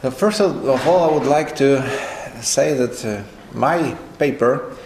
Uh, First of all, I would like to say that uh, my paper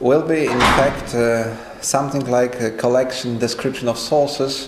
will be, in fact, uh, something like a collection description of sources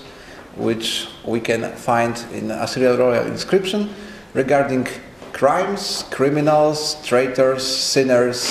which we can find in Assyrian royal inscription regarding crimes, criminals, traitors, sinners,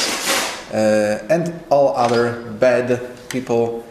uh, and all other bad people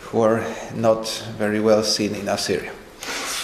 who are not very well seen in Assyria.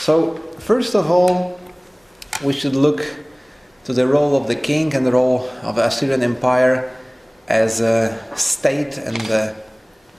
So, first of all, we should look to the role of the king and the role of the Assyrian Empire as a state and a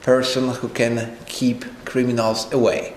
person who can keep criminals away.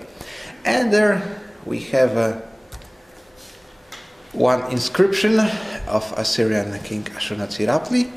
And there we have uh, one inscription of Assyrian king Ashurnasirapli.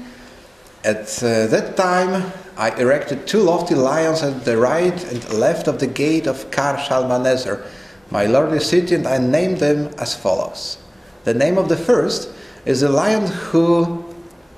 At uh, that time, I erected two lofty lions at the right and left of the gate of Kar Shalmaneser, my lordly city, and I named them as follows. The name of the first is the lion who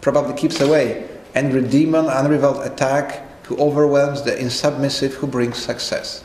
probably keeps away, angry demon, unrevealed attack, who overwhelms the insubmissive, who brings success.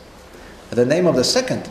The name of the second,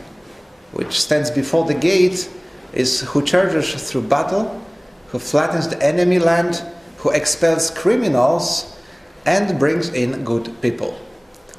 which stands before the gate, is who charges through battle, who flattens the enemy land, who expels criminals, and brings in good people.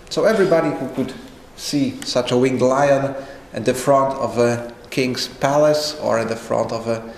So everybody who could see such a winged lion at the front of a king's palace or at the front of a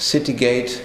city gate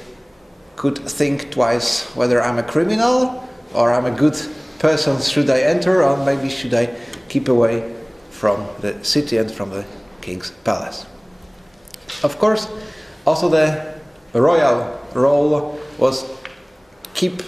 could think twice whether I'm a criminal or I'm a good person. Should I enter or maybe should I keep away from the city and from the king's palace? Of course, also the royal role was keep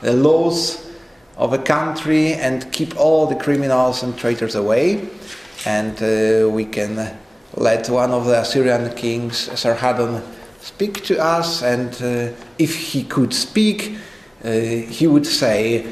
the laws of a country and keep all the criminals and traitors away. And uh, we can let one of the Assyrian kings, Esarhaddon, speak to us. And uh, if he could speak, uh, he would say,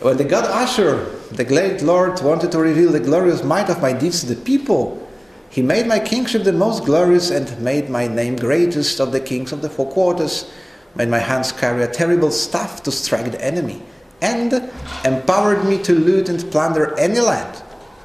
When the god Ashur, the great Lord, wanted to reveal the glorious might of my deeds to the people, he made my kingship the most glorious and made my name greatest of the kings of the four quarters, made my hands carry a terrible staff to strike the enemy, and empowered me to loot and plunder any land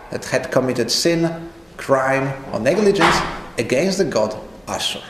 that had committed sin, crime, or negligence against the god Ashur.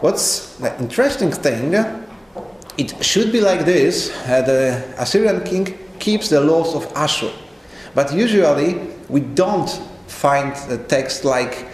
What's the interesting thing? It should be like this uh, the Assyrian king keeps the laws of Ashur. But usually we don't find a text like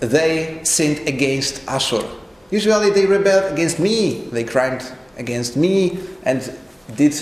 they sinned against Ashur. Usually they rebelled against me, they crimed against me and did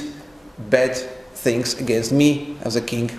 bad things against me as a king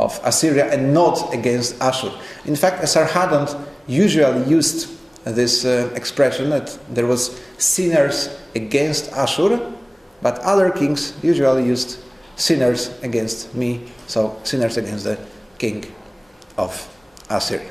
of Assyria and not against Ashur. In fact, Esarhaddon usually used this uh, expression that there was sinners against Ashur, but other kings usually used sinners against me, so sinners against the king of Assyria.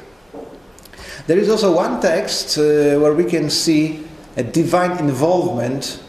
There is also one text uh, where we can see a divine involvement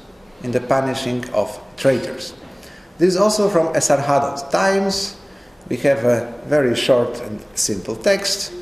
in the punishing of traitors. This is also from Esarhaddon's times. We have a very short and simple text.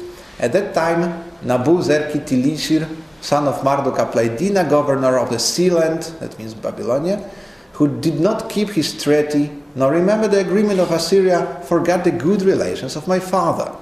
At that time, Nabu-Zer-Kitti-Lishir, son of Marduk-Apla-Iddina, governor of the sea land, that means Babylonia, who did not keep his treaty nor remember the agreement of Assyria, forgot the good relations of my father.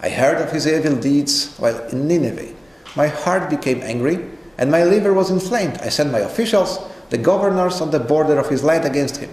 I heard of his evil deeds while in Nineveh. My heart became angry, and my liver was inflamed. I sent my officials, the governors on the border of his land, against him.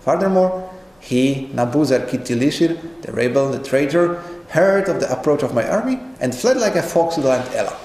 Furthermore, he, Nabu-Zer-Kitti-Lishir, the rebel, and the traitor, heard of the approach of my army and fled like a fox to the land Elam.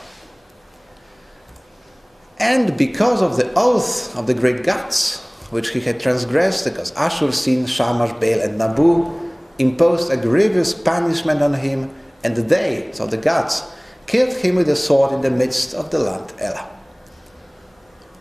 And because of the oath of the great gods, which he had transgressed, because Ashur, Sin, Shamash, Baal, and Nabu imposed a grievous punishment on him, and they, so the gods, killed him with a sword in the midst of the land Elam.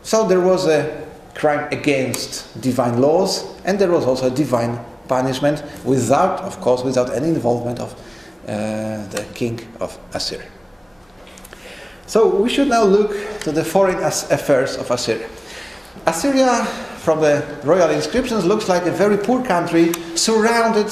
So there was a crime against divine laws, and there was also a divine punishment without, of course, without any involvement of Uh, the king of Assyria. So we should now look to the foreign affairs of Assyria. Assyria, from the royal inscriptions, looks like a very poor country surrounded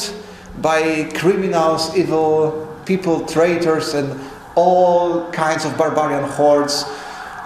by criminals, evil people, traitors, and all kinds of barbarian hordes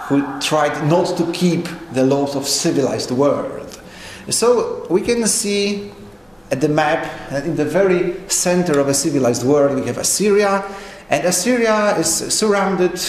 who tried not to keep the laws of civilized world. So we can see at the map that in the very center of a civilized world we have Assyria, and Assyria is surrounded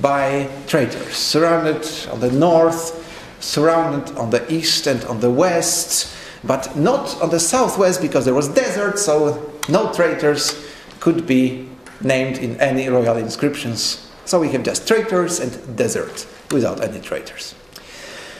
by traitors, surrounded on the north, surrounded on the east and on the west, but not on the southwest because there was desert, so no traitors could be named in any royal inscriptions. So we have just traitors and desert without any traitors.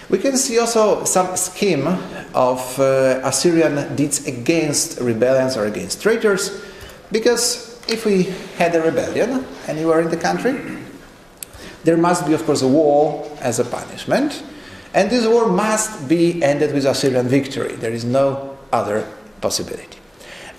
We can see also some scheme of uh, Assyrian deeds against rebellions or against traitors, because if we had a rebellion anywhere in the country, there must be, of course, a war as a punishment, and this war must be ended with Assyrian victory. There is no other possibility.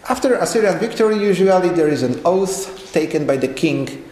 After Assyrian victory, usually there is an oath taken by the king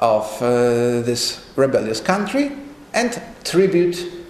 of uh, this rebellious country and tribute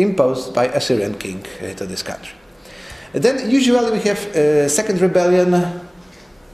imposed by Assyrian king uh, to this country. Then usually we have a second rebellion.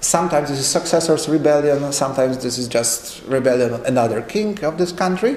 Sometimes this is successor's rebellion, sometimes this is just rebellion of another king of this country.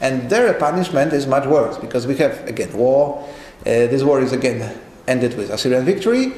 And their punishment is much worse because we have again war. Uh, this war is again ended with Assyrian victory,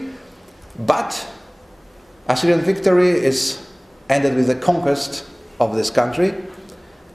but Assyrian victory is ended with the conquest of this country,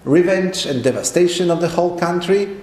revenge and devastation of the whole country,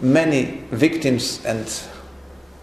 many victims and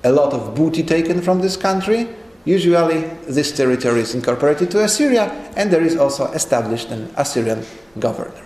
a lot of booty taken from this country. Usually, this territory is incorporated to Assyria, and there is also established an Assyrian governor.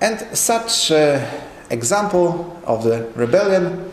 And such uh, example of the rebellion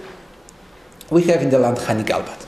we have in the land Hanigalbat.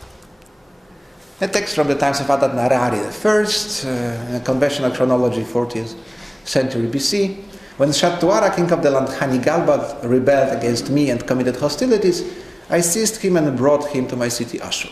A text from the times of Adad Nirari I, uh, conventional chronology, 14th century BC. When Shattuara, king of the land Hanigalbat, rebelled against me and committed hostilities, I seized him and brought him to my city Ashur.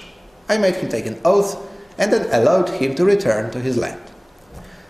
I made him take an oath and then allowed him to return to his land.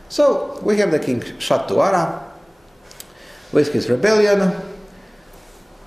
So we have the king Shattuara with his rebellion.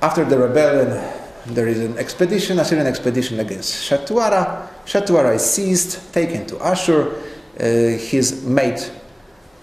After the rebellion, there is an expedition, a Assyrian expedition against Shattuara. Shattuara is seized, taken to Ashur. Uh, made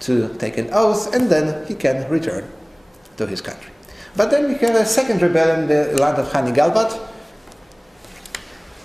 to take an oath, and then he can return to his country. But then we have a second rebellion in the land of Hanigalbat,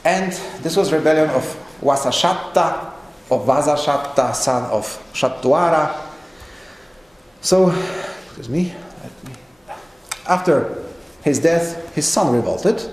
and this was rebellion of Wasashatta, of Vazashatta, son of Shattuara. So, excuse me, after his death, his son revolted.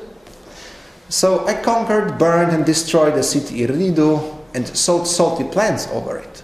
So I conquered, burned, and destroyed the city Irridu and sowed salty plants over it.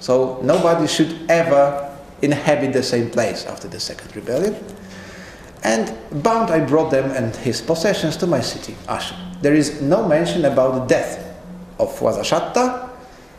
So nobody should ever inhabit the same place after the second rebellion. And bound I brought them and his possessions to my city, Ashur. There is no mention about the death of Wasashatta,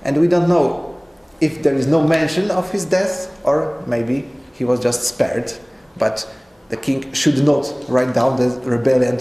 and we don't know if there is no mention of his death, or maybe he was just spared, but the king should not write down that the rebellion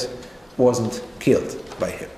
wasn't killed by him.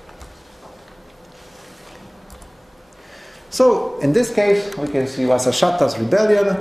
So, in this case, we can see Wasashatta's rebellion,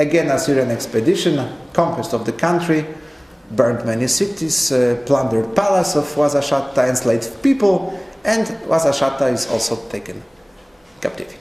again Assyrian expedition, conquest of the country, burned many cities, uh, plundered palace of Wasashatta, enslaved people, and Wasashatta is also taken captivity.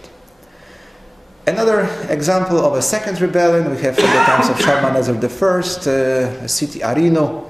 Another example of a second rebellion we have from the times of Shalmaneser I, uh, city Arinu,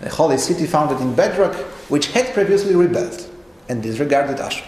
a holy city founded in bedrock, which had previously rebelled and disregarded Ashur.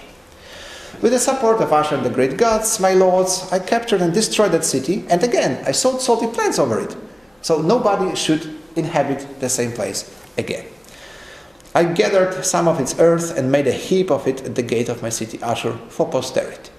With the support of Ashur and the great gods, my lords, I captured and destroyed that city, and again I sowed salty plants over it. So nobody should inhabit the same place again. I gathered some of its earth and made a heap of it at the gate of my city Ashur for posterity.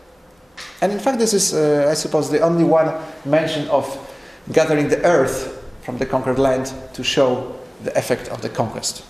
And in fact, this is, uh, I suppose, the only one mention of gathering the earth from the conquered land to show the effect of the conquest.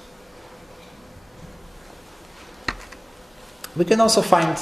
We can also find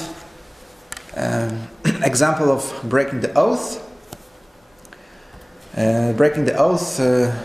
um, example of breaking the oath. Uh, breaking the oath, uh,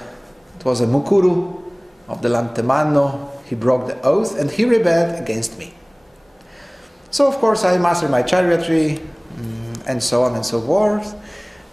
it was a Mukuru of the land Temano. He broke the oath and he rebelled against me. So, of course, I mastered my chariotry, and so on and so forth.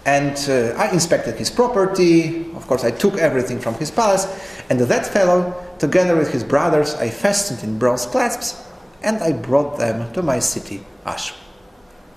And uh, I inspected his property. Of course, I took everything from his palace. And that fellow, together with his brothers, I fastened in bronze clasps and I brought them to my city, Ashur.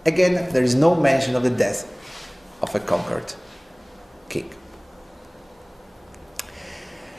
Again, there is no mention of the death of a conquered king.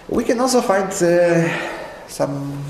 We can also find uh, some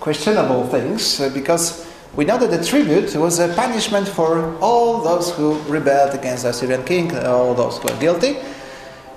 questionable things uh, because we know that the tribute was a punishment for all those who rebelled against the Assyrian king, all those who are guilty.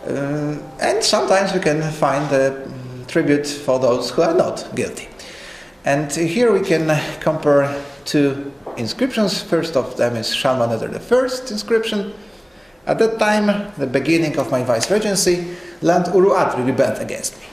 Uh, and sometimes we can find a tribute for those who are not guilty. And here we can compare two inscriptions. First of them is Shalmaneser I inscription. At that time, the beginning of my vice regency, Land Uruatri rebelled against me.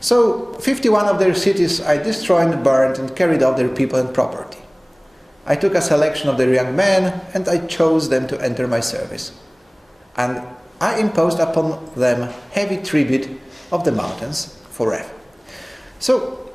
So, 51 of their cities I destroyed, burned, and carried off their people and property. I took a selection of their young men and I chose them to enter my service. And I imposed upon them heavy tribute of the mountains forever. So,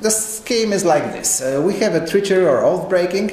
the scheme is like this uh, we have a treachery or oath breaking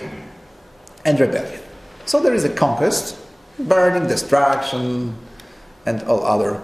and rebellion. So, there is a conquest, burning, destruction, and all other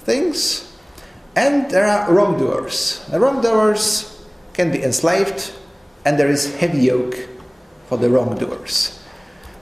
things. And there are wrongdoers. The wrongdoers can be enslaved, and there is heavy yoke for the wrongdoers.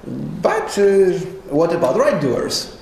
But uh, what about right doers?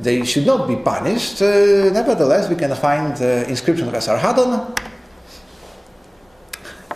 They should not be punished. Uh, nevertheless, we can find the inscription of Esarhaddon.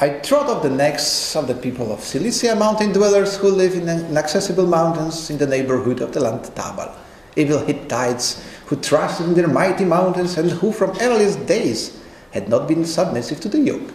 I trod off the necks of the people of Cilicia, mountain dwellers who live in inaccessible mountains in the neighborhood of the land Tabal. Evil Hittites who trusted in their mighty mountains and who from earliest days had not been submissive to the yoke.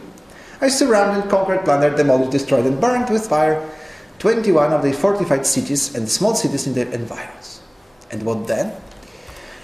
I surrounded, conquered, plundered, demolished, destroyed, and burned with fire 21 of the fortified cities and small cities in their environs. And what then?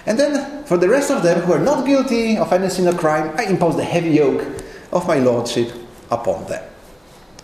And then, for the rest of them who are not guilty of any sin or crime, I imposed the heavy yoke of my lordship upon them.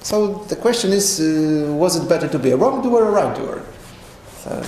So the question is uh, was it better to be a wrongdoer or a right doer? So,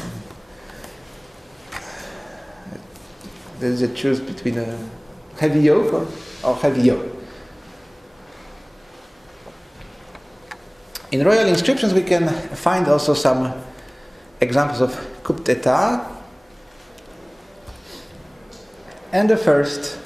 there is a choice between a heavy yoke or, or heavy yoke. In royal inscriptions, we can find also some examples of coup d'etat. And the first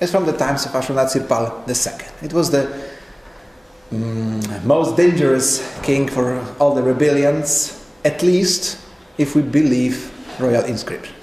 is from the times of Ashurnasirpal II. It was the um, most dangerous king for all the rebellions, at least if we believe royal inscriptions.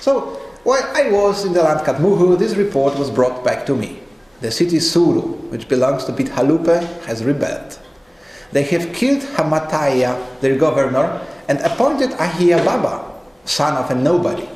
So while I was in the land Katmuhu, this report was brought back to me. The city Suru, which belongs to Bit Halupe, has rebelled. They have killed Hamataya, their governor, and appointed Ahia Baba, son of a nobody.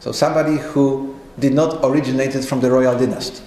So somebody who did not originate from the royal dynasty,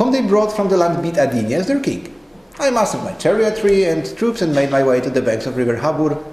whom they brought from the land Bit Adini as their king. I mastered my chariotry and troops and made my way to the banks of river Habur,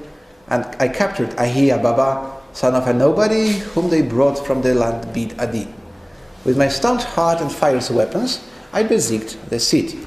and I captured Ahia Baba, son of a nobody, whom they brought from the land Bit Adini. With my staunch heart and fierce weapons, I besieged the city.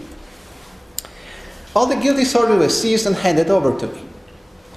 All the guilty soldiers were seized and handed over to me.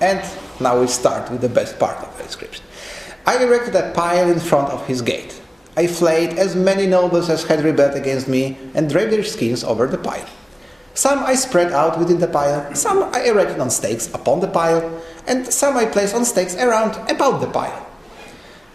And now we start with the best part of the inscription. I erected a pile in front of his gate. I flayed as many nobles as had rebelled against me and draped their skins over the pile. Some I spread out within the pile, some I erected on stakes upon the pile, and some I placed on stakes around about the pile.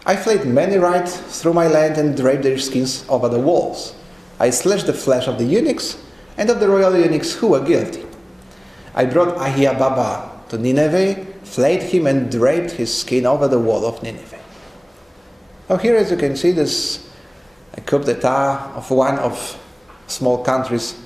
I flayed many right through my land and draped their skins over the walls. I slashed the flesh of the eunuchs and of the royal eunuchs who were guilty. I brought Ahia Baba to Nineveh, flayed him, and draped his skin over the wall of Nineveh. Now, here, as you can see, this a coup d'etat of one of small countries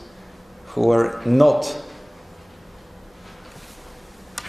who were not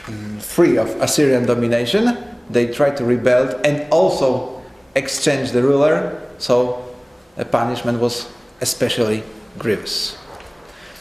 mm, free of Assyrian domination. They tried to rebel and also exchange the ruler, so the punishment was especially grievous.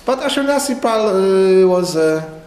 But Ashurnasirpal uh, was uh,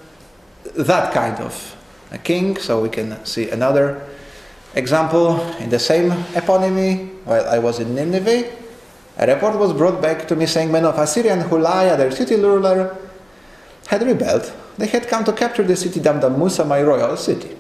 that kind of a king, so we can see another example in the same eponymy while I was in Nineveh. A report was brought back to me saying men of Assyria and Hulaya, their city ruler, had rebelled. They had come to capture the city Damdamusa, my royal city.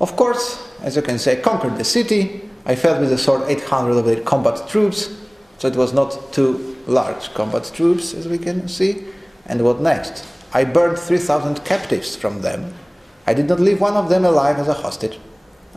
Of course, as you can say, I conquered the city. I felled with the sword 800 of their combat troops, so it was not too large combat troops, as we can see. And what next? I burned 3,000 captives from them. I did not leave one of them alive as a hostage.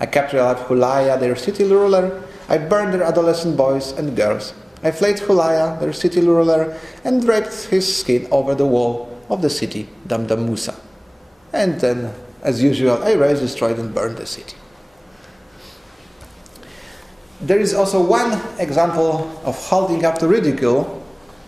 I captured Hulaya, their city ruler, I burned their adolescent boys and girls. I flayed Hulaya, their city ruler, and draped his skin over the wall of the city Damdamusa. And then, as usual, I razed, destroyed, and burned the city. There is also one example of holding up to ridicule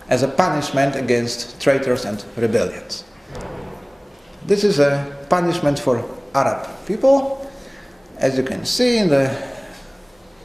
as a punishment against traitors and rebellions. This is a punishment for Arab people, as you can see in the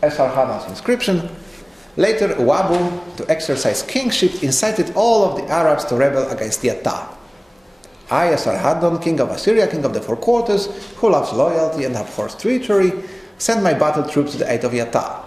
Esarhaddon's inscription, later Wabu, to exercise kingship, incited all of the Arabs to rebel against the Yatta. I, Esarhaddon, king of Assyria, king of the four quarters, who loves loyalty and abhors treachery, sent my battle troops to the aid of Yatta.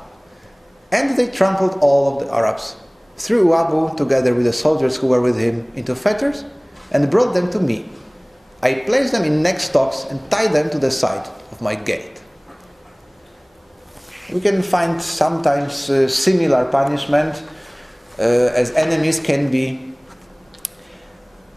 And they trampled all of the Arabs, threw Wabu, together with the soldiers who were with him, into fetters, and brought them to me. I placed them in neck stocks and tied them to the side of my gate. We can find sometimes uh, similar punishment uh, as enemies can be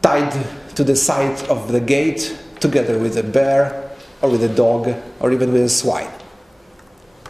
tied to the side of the gate together with a bear or with a dog or even with a swine.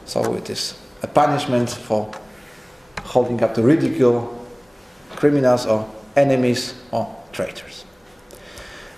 So it is a punishment for holding up to ridicule criminals or enemies or traitors.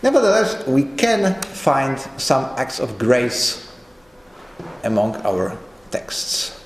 Nevertheless, we can find some acts of grace among our texts.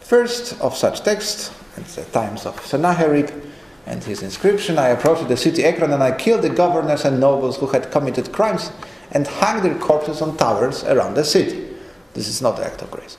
First of such texts, at the times of Sennacherib and his inscription, I approached the city Ekron and I killed the governors and nobles who had committed crimes and hung their corpses on towers around the city. This is not the act of grace.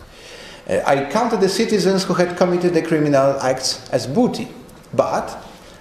Uh, I counted the citizens who had committed the criminal acts as booty, but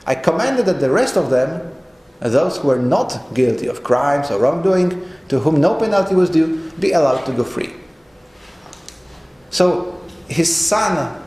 I commanded that the rest of them, those who were not guilty of crimes or wrongdoing, to whom no penalty was due, be allowed to go free. So his son,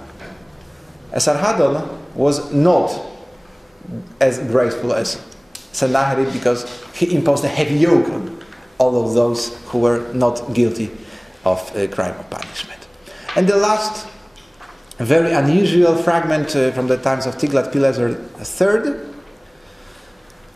Esarhaddon, was not as graceful as Sennacherib because he imposed a heavy yoke on all of those who were not guilty of uh, crime or punishment. And the last very unusual fragment uh, from the times of Tiglath-Pileser III.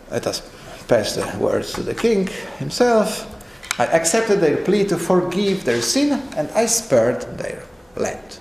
Let us pass the words to the king himself. I accepted their plea to forgive their sin and I spared their land.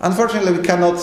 Unfortunately, we cannot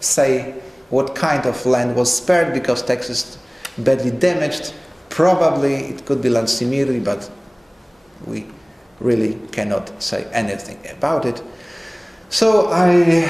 say what kind of land was spared because text is badly damaged. Probably it could be land Simiri, but we really cannot say anything about it. So I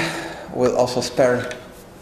will also spare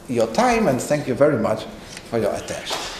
your time and thank you very much for your attention.